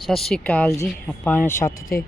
ਸਤਿ ਸ਼੍ਰੀ ਅਕਾਲ ਜੀ। ਆਪਾਂ ਆਏ ਹਾਂ ਛੱਤ ਤੇ।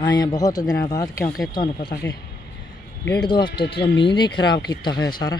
ਆਏ ਹਾਂ ਬਹੁਤ ਦਿਨਾਂ ਬਾਅਦ ਕਿਉਂਕਿ ਤੁਹਾਨੂੰ ਪਤਾ ਕਿ ਡੇਢ ਦੋ ਹਫ਼ਤੇ ਤੋਂ ਮੀਂਹ ਨੇ ਹੀ ਖਰਾਬ ਕੀਤਾ ਹੋਇਆ ਸਾਰਾ।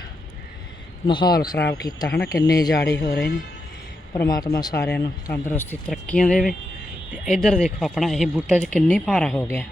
ਮਾਹੌਲ ਖਰਾਬ ਕੀਤਾ ਹਨਾ, ਕਿੰਨੇ ਜਾੜੇ ਹੋ ਰਹੇ ਨੇ। ਪਰਮਾਤਮਾ ਸਾਰਿਆਂ ਨੂੰ ਤੰਦਰੁਸਤੀ, ਤਰੱਕੀਆਂ ਦੇਵੇ। ਤੇ ਇੱਧਰ ਦੇਖੋ ਆਪਣਾ ਇਹ ਬੂਟਾ 'ਚ ਕਿੰਨੀ ਭਾਰਾ ਹੋ ਗਿਆ।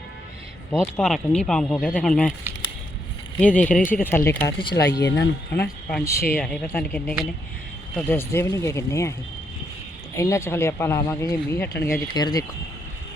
ਬਹੁਤ ਭਾਰਾ ਕੰਗੀ ਪਾਮ ਹੋ ਗਿਆ ਤੇ ਹੁਣ ਮੈਂ ਇਹ ਦੇਖ ਰਹੀ ਸੀ ਕਿ ਥੱਲੇ ਕਾਹਤੇ ਚਲਾਈਏ ਇਹਨਾਂ ਨੂੰ, ਹਨਾ। ਪੰਜ ਛੇ ਆਏ ਪਤਾ ਨਹੀਂ ਕਿੰਨੇ ਕਿੰਨੇ। ਤਾਂ ਦੱਸਦੇ ਵੀ ਨਹੀਂ ਗਏ ਕਿੰਨੇ ਆਏ ਇਹਨਾਂ ਚ ਹਲੇ ਆਪਾਂ ਲਾਵਾਂਗੇ ਜੇ ਮੀਂਹ ਹਟਣਗੇ ਜੇ ਫੇਰ ਦੇਖੋ,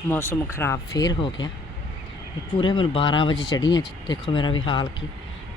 ਮੌਸਮ ਖਰਾਬ ਫੇਰ ਹੋ ਗਿਆ। ਪੂਰੇ ਮੈਨੂੰ 12 ਵਜੇ ਚੜ੍ਹੀ ਆ ਦੇਖੋ ਮੇਰਾ ਵੀ ਹਾਲ ਕੀ,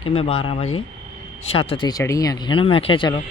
ਕਿ ਮੈਂ 12 ਵਜੇ ਛੱਤ ਤੇ ਚੜ੍ਹੀ ਆਂਗੀ ਹਨਾ? ਮੈਂ ਕਿਹਾ ਚਲੋ,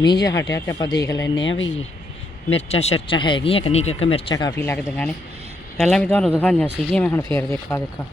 ਮੀਂਹ ਜੇ ਹਟਿਆ ਤੇ ਆਪਾਂ ਦੇਖ ਲੈਨੇ ਆ ਵੀ ਮਿਰਚਾਂ ਸ਼ਰਚਾਂ ਹੈਗੀਆਂ ਕਿ ਨਹੀਂ, ਕਿਉਂਕਿ ਮਿਰਚਾਂ ਕਾਫੀ ਲੱਗਦੀਆਂ ਨੇ। ਪਹਿਲਾਂ ਵੀ ਤੁਹਾਨੂੰ ਦਿਖਾਈਆਂ ਸੀਗੀਆਂ, ਮੈਂ ਹੁਣ ਫੇਰ ਦੇਖਾ ਦੇਖਾ।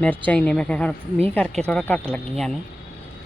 ਮਿਰਚਾਂ ਹੀ ਨੇ ਮੈਂ ਕਿਹਾ ਹੁਣ ਮੀਂਹ ਕਰਕੇ ਥੋੜਾ ਘੱਟ ਲੱਗੀਆਂ ਨੇ,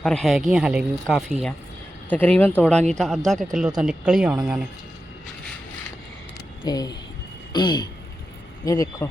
ਪਰ ਹੈਗੀਆਂ ਹਲੇ ਵੀ ਕਾਫੀ ਆ। ਤਕਰੀਬਨ ਤੋੜਾਂਗੀ ਤਾਂ ਅੱਧਾ ਕੁ ਕਿਲੋ ਤਾਂ ਨਿਕਲ ਹੀ ਆਉਣੀਆਂ ਨੇ। ਤੇ ਇਹ ਦੇਖੋ,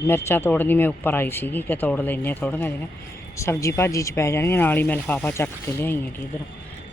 ਮਿਰਚਾਂ ਤੋੜਨੀ ਮੈਂ ਉੱਪਰ ਆਈ ਸੀਗੀ ਕਿ ਤੋੜ ਲੈਨੇ ਥੋੜੀਆਂ ਜਿਹੀਆਂ। ਸਬਜੀ ਭਾਜੀ ਚ ਪੈ ਜਾਣਗੀਆਂ, ਨਾਲ ਹੀ ਮੈਂ ਲਿਫਾਫਾ ਚੱਕ ਕੇ ਲਿਆਈ ਕਿ ਇਧਰ।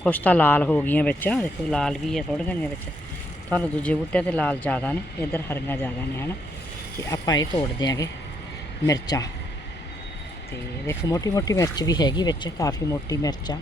ਕੁਛ ਤਾਂ ਲਾਲ ਹੋ ਗਈਆਂ ਵਿੱਚ ਦੇਖੋ ਲਾਲ ਵੀ ਹੈ ਥੋੜੀਆਂ ਜਿਹੀਆਂ ਵਿੱਚ। ਤੁਹਾਨੂੰ ਦੂਜੇ ਬੂਟੇ ਤੇ ਲਾਲ ਜ਼ਿਆਦਾ ਨੇ, ਇਧਰ ਹਰੀਆਂ ਜ਼ਿਆਦਾ ਨੇ, ਹਨਾ? ਤੇ ਆਪਾਂ ਇਹ ਤੋੜ ਦਿਆਂਗੇ ਮਿਰਚਾਂ। ਤੇ ਦੇਖੋ ਮੋਟੀ ਮੋਟੀ ਮਿਰਚ ਵੀ ਹੈਗੀ ਵਿੱਚ, ਕਾਫੀ ਮੋਟੀ ਮਿਰਚਾਂ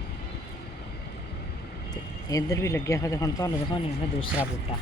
ਤੇ ਇੱਧਰ ਵੀ ਲੱਗਿਆ ਹੋਇਆ ਹੁਣ ਤੁਹਾਨੂੰ ਦਿਖਾਉਣੀ ਹੈ ਦੂਸਰਾ ਬੂਟਾ।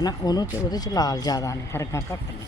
ਹਨਾ, ਉਹਨੂੰ ਤੇ ਉਹਦੇ ਚ ਲਾਲ ਜ਼ਿਆਦਾ ਨੇ ਹਰੀਆਂ ਘੱਟ ਨੇ।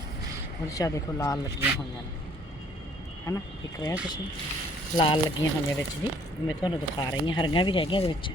ਉਹਦੇ ਚ ਦੇਖੋ ਲਾਲ ਲੱਗੀਆਂ ਹੋਈਆਂ ਨੇ। ਹਨਾ ਦੇਖ ਰਹੇ ਹੋ ਤੁਸੀਂ ਲਾਲ ਲੱਗੀਆਂ ਹੋਈਆਂ ਵਿੱਚ ਦੀ, ਮੈਂ ਤੁਹਾਨੂੰ ਦਿਖਾ ਰਹੀ ਹਾਂ, ਹਰੀਆਂ ਵੀ ਹੈਗੀਆਂ ਇਹਦੇ ਵਿੱਚ।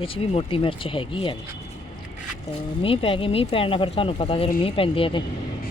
ਇਹ ਚ ਵੀ ਮੋਟੀ ਮਿਰਚ ਹੈਗੀ ਆ। ਤੇ ਮੀਂਹ ਪੈ ਗਏ, ਮੀਂਹ ਪੈਣ ਨਾਲ ਫਿਰ ਤੁਹਾਨੂੰ ਪਤਾ ਜਦੋਂ ਮੀਂਹ ਪੈਂਦੇ ਆ ਤੇ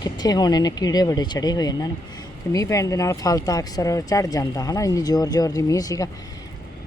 ਕਿੱਥੇ ਹੋਣੇ ਨੇ, ਕੀੜੇ ਬੜੇ ਚੜੇ ਹੋਏ ਇਹਨਾਂ ਨੂੰ। ਤੇ ਮੀਂਹ ਪੈਣ ਦੇ ਨਾਲ ਫਲ ਤਾਂ ਅਕਸਰ ਝੜ ਜਾਂਦਾ, ਹਨਾ, ਇੰਨੀ ਜ਼ੋਰ ਜ਼ੋਰ ਦੀ ਮੀਂਹ ਸੀਗਾ।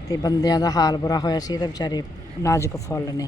ਤੇ ਬੰਦਿਆਂ ਦਾ ਹਾਲ ਬੁਰਾ ਹੋਇਆ ਸੀ, ਇਹ ਤਾਂ ਵਿਚਾਰੇ ਨਾਜ਼ੁਕ ਫੁੱਲ ਨੇ।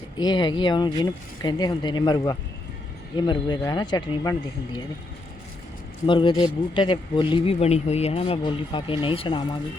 ਤੇ ਇਹ ਹੈਗੀ ਆ ਉਹਨੂੰ ਜਿਹਨੂੰ ਕਹਿੰਦੇ ਹੁੰਦੇ ਨੇ ਮਰੂਆ। ਇਹ ਮਰੂਏ ਦਾ ਹੈ ਨਾ ਚਟਨੀ ਬਣਦੀ ਹੁੰਦੀ ਹੈ ਇਹਦੀ। ਮਰੂਏ ਦੇ ਬੂਟੇ ਤੇ ਬੋਲੀ ਵੀ ਬਣੀ ਹੋਈ ਹੈ ਨਾ ਮੈਂ ਬੋਲੀ ਪਾ ਕੇ ਨਹੀਂ ਸੁਣਾਵਾਂਗੀ।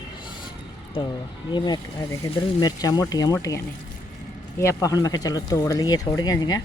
ਤਾਂ ਇਹ ਮੈਂ ਆਹ ਦੇਖ ਇੱਧਰ ਵੀ ਮਿਰਚਾਂ ਮੋਟੀਆਂ ਮੋਟੀਆਂ ਨੇ। ਇਹ ਆਪਾਂ ਹੁਣ ਮੈਂ ਕਿਹਾ ਚਲੋ ਤੋੜ ਲਈਏ ਥੋੜੀਆਂ ਜਿਹੀਆਂ।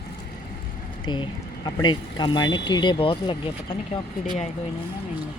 ਤੇ ਆਪਣੇ ਕੰਮ ਆਏ ਕੀੜੇ ਬਹੁਤ ਲੱਗੇ, ਪਤਾ ਨਹੀਂ ਕਿਉਂ ਕੀੜੇ ਆਏ ਹੋਏ ਨੇ ਨਾ ਮੈਨੂੰ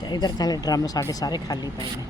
ਤੇ ਇਧਰ ਥੱਲੇ ਡਰਮ ਸਾਡੇ ਸਾਰੇ ਖਾਲੀ ਪਏ ਨੇ।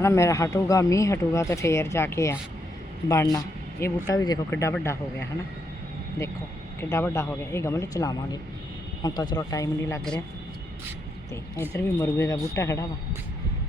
ਹਨਾ ਮੇਰਾ ਹਟੂਗਾ, ਮੀਂਹ ਹਟੂਗਾ ਤੇ ਫੇਰ ਜਾ ਕੇ ਆ ਬਣਨਾ। ਇਹ ਬੂਟਾ ਵੀ ਦੇਖੋ ਕਿੱਡਾ ਵੱਡਾ ਹੋ ਗਿਆ, ਹਨਾ? ਦੇਖੋ, ਕਿੱਡਾ ਵੱਡਾ ਹੋ ਗਿਆ। ਇਹ ਗਮਲੇ ਚ ਲਾਵਾਂਗੇ ਹੁਣ ਤਾਂ ਚਲੋ ਟਾਈਮ ਨਹੀਂ ਲੱਗ ਰਿਹਾ। ਤੇ ਇੱਧਰ ਵੀ ਮਰੂਏ ਦਾ ਬੂਟਾ ਖੜਾ ਵਾ।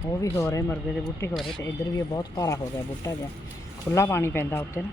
ਉਹ ਵੀ ਹੋ ਰਹੇ, ਮਰੂਏ ਦੇ ਬੂਟੇ ਹੋ ਰਹੇ। ਤੇ ਇੱਧਰ ਵੀ ਇਹ ਬਹੁਤ ਭਾਰਾ ਹੋ ਗਿਆ ਬੂਟਾ ਜਿਹਾ। ਖੁੱਲਾ ਪਾਣੀ ਪੈਂਦਾ ਉੱਤੇ ਨਾ।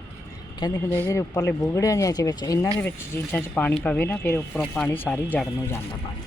ਕਹਿੰਦੇ ਹੁੰਦੇ ਜਿਹੜੇ ਉੱਪਰਲੇ ਬੁਗੜਿਆਂ ਜਿਹਾ ਚ ਵਿੱਚ, ਇਹਨਾਂ ਦੇ ਵਿੱਚ ਚੀਜ਼ਾਂ 'ਚ ਪਾਣੀ ਪਵੇ ਨਾ, ਫਿਰ ਉੱਪਰੋਂ ਪਾਣੀ ਸਾਰੀ ਜੜ ਨੂੰ ਜਾਂਦਾ ਪਾਣੀ।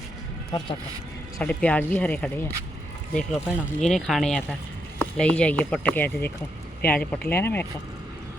ਘਰ ਤੱਕ ਸਾਡੇ ਪਿਆਜ਼ ਵੀ ਹਰੇ ਖੜੇ ਆ। ਦੇਖ ਲਓ ਭੈਣੋ ਜਿਹਨੇ ਖਾਣੇ ਆ ਤਾਂ। ਲਈ ਜਾਈਏ ਪੁੱਟ ਕੇ ਅੱਜ ਦੇਖੋ। ਪਿਆਜ਼ ਪੁੱਟ ਲਿਆ ਨਾ ਮੈਂ ਇੱਕ।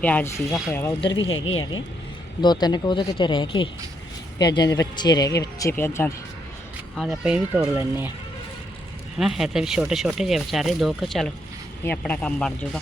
ਪਿਆਜ਼ ਸੀਗਾ ਹੋਇਆ ਵਾ ਉਧਰ ਵੀ ਹੈਗੇ ਹੈਗੇ। ਦੋ ਤਿੰਨ ਕੁ ਉਹਦੇ ਕਿਤੇ ਰਹਿ ਗਏ ਪਿਆਜ਼ਾਂ ਦੇ ਬੱਚੇ ਰਹਿ ਗਏ ਬੱਚੇ ਪਿਆਜ਼ਾਂ ਦੇ। ਆਹ ਆਪਾਂ ਇਹ ਵੀ ਤੋੜ ਲੈਣੇ ਆ ਹਨਾ ਹੈ ਤਾਂ ਵੀ ਛੋਟੇ ਛੋਟੇ ਜਿਹੇ ਵਿਚਾਰੇ ਦੋ ਕੁ ਚਲੋ ਇਹ ਆਪਣਾ ਕੰਮ ਬਣ ਜਾਊਗਾ।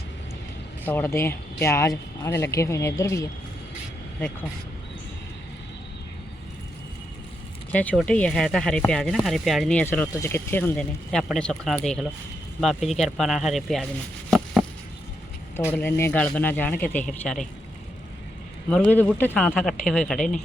ਤੋੜਦੇ ਆ ਪਿਆਜ਼ ਆਹਦੇ ਲੱਗੇ ਹੋਏ ਨੇ ਇੱਧਰ ਵੀ ਆ। ਦੇਖੋ। ਜੇ ਛੋਟੇ ਹੀ ਆ, ਹੈ ਤਾਂ ਹਰੇ ਪਿਆਜ਼ ਨਾ ਹਰੇ ਪਿਆਜ਼ ਨਹੀਂ ਇਸ ਰੁੱਤ 'ਚ ਕਿੱਥੇ ਹੁੰਦੇ ਨੇ ਤੇ ਆਪਣੇ ਸੁੱਖ ਨਾਲ ਦੇਖ ਲਓ। ਬਾਬੇ ਦੀ ਕਿਰਪਾ ਨਾਲ ਹਰੇ ਪਿਆਜ਼ ਨੇ। ਤੋੜ ਲੈਣੇ ਗਲ ਬਣਾ ਜਾਣ ਕੇ ਤੇ ਇਹ ਵਿਚਾਰੇ। ਮਰੂਏ ਦੇ ਬੂਟੇ ਥਾਂ ਥਾਂ ਇਕੱਠੇ ਹੋਏ ਖੜੇ ਨੇ।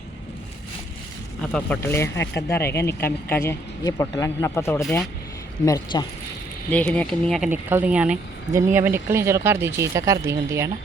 ਆਪਾਂ ਪੁੱਟ ਲਿਆ, ਇੱਕ ਅੱਧਾ ਰਹਿ ਗਿਆ, ਨਿੱਕਾ ਮਿੱਕਾ ਜਿਹਾ। ਇਹ ਪੁੱਟ ਲਾਂਗੇ, ਹੁਣ ਆਪਾਂ ਤੋੜਦੇ ਆ ਮਿਰਚਾਂ। ਦੇਖਦੇ ਆ ਕਿੰਨੀਆਂ ਕਿ ਨਿਕਲਦੀਆਂ ਨੇ। ਜਿੰਨੀਆਂ ਵੀ ਨਿਕਲੀਆਂ, ਚਲੋ ਘਰ ਦੀ ਚੀਜ਼ ਤਾਂ ਘਰ ਦੀ ਹੁੰਦੀ ਹੈ ਨਾ।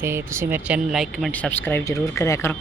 ਤੇ ਤੁਸੀਂ ਮੇਰੇ ਚੈਨਲ ਨੂੰ ਲਾਈਕ ਕਮੈਂਟ ਸਬਸਕ੍ਰਾਈਬ ਜ਼ਰੂਰ ਕਰਿਆ ਕਰੋ।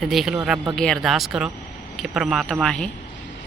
ਤੇ ਦੇਖ ਲਓ, ਰੱਬ ਅੱਗੇ ਅਰਦਾਸ ਕਰੋ ਕਿ ਪ੍ਰਮਾਤਮਾ ਇਹ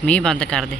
ਮੀਂਹ ਬੰਦ ਕਰ ਦੇ।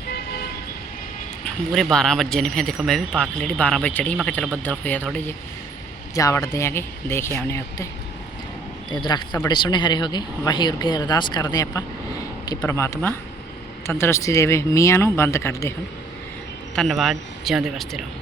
ਪੂਰੇ 12 ਵਜੇ ਨੇ, ਫਿਰ ਦੇਖੋ ਮੈਂ ਵੀ ਪਾਕ, ਜਿਹੜੀ 12 ਵਜੇ ਚੜੀ ਮੈਂ ਕਿਹਾ ਚਲੋ ਬੱਦਲ ਹੋਇਆ ਥੋੜੇ ਜਿਹੇ। ਜਾ ਵੜਦੇ ਆਗੇ ਦੇਖ ਆਉਣੇ ਉੱਤੇ। ਤੇ ਦਰਖਤ ਤਾਂ ਬੜੇ ਸੋਹਣੇ ਹਰੇ ਹੋ ਗਏ। ਵਾਹਿਗੁਰੂ ਅੱਗੇ ਅਰਦਾਸ ਕਰਦੇ ਆਪਾਂ ਕਿ ਪ੍ਰਮਾਤਮਾ ਤੰਦਰੁਸਤੀ ਦੇਵੇ ਮੀਆਂ ਨੂੰ ਬੰਦ ਕਰਦੇ ਹਨ ਧੰਨਵਾਦ, ਜਿਉਂਦੇ ਵਸਤੇ ਰਹੋ।